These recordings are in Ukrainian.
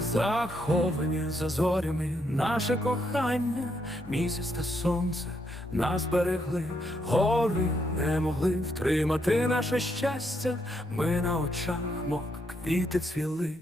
Заховані за зорями наше кохання, місяць та сонце нас берегли, гори не могли втримати наше щастя, ми на очах, мов квіти цвіли.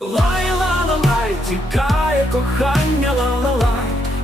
Лай ла ла лай, тікає кохання, ла ла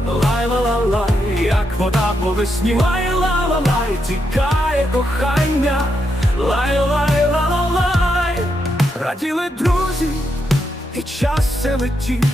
лай, ла ла лай, як вода по весні, лай ла ла лай, тікає кохання, лай лай ла ла лай, раділи і час все летів,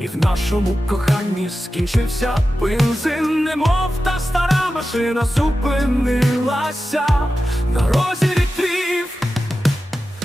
і в нашому коханні скінчився бензин, немов та стара машина зупинилася на розі вітрів.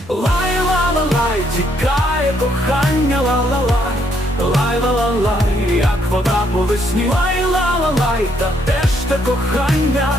Лай ла ла лай, тікає кохання, ла ла лай, лай ла ла лай, як вода по весні, лай ла ла лай, та де ж те кохання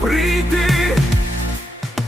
прийди.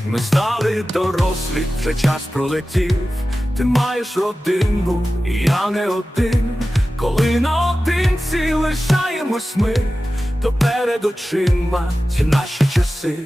Ми стали дорослі, вже час пролетів. Ти маєш родину, і я не один. Коли наодинці лишаємось ми, то перед очима ті наші часи.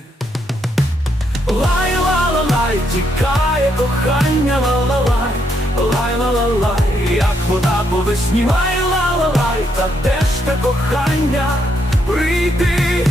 Лай ла ла лай, тікає кохання, ла ла лай, лай ла ла лай, як вода по весні, лай ла ла лай, та де ж те кохання прийди.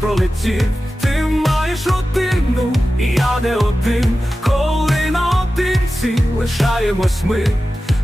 Пролетів. Ти маєш родину, і я не один. Коли наодинці лишаємось ми,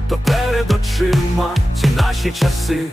то перед очима ті наші часи.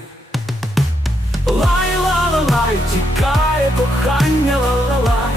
Лай ла ла лай, тікає кохання, ла ла лай,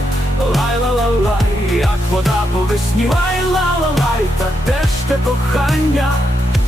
лай ла ла лай, як вода по весні, лай ла ла лай, та де ж те кохання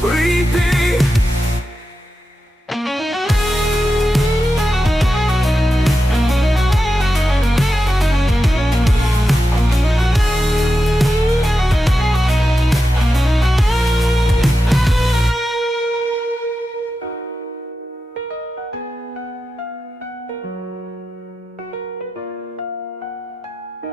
прийди.